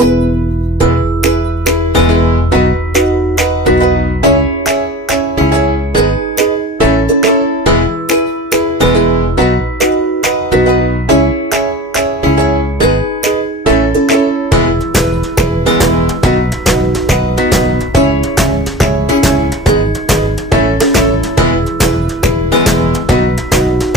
you